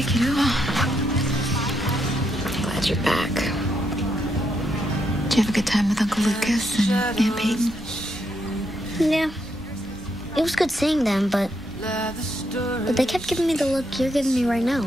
Hey, you. I'm glad you're back. Did you have a good time with Uncle Lucas and Aunt Peyton? Yeah. It was good seeing them, but, but they kept giving me the look you're giving me right now.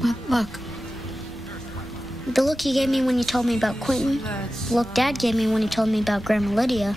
What look? The look you gave me when you told me about Quentin, the look Dad gave me when he told me about Grandma Lydia,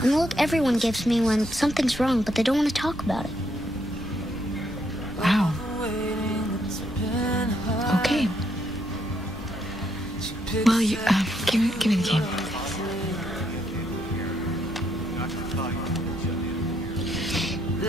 and the look everyone gives me when something's wrong but they don't want to talk about it. Well, you uh, give me give me the game.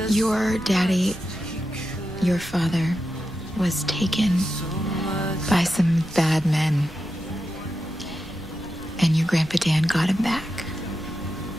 Your daddy, your father, was taken by some bad men, and your grandpa Dan got him back.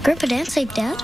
Grandpa Dan saved Dad?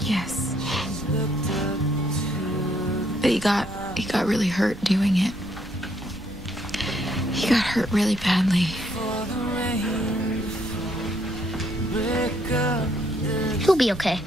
Yes. But he got he got really hurt doing it. He got hurt really badly. He'll be okay.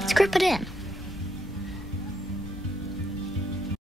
Let's Grandpa Dan.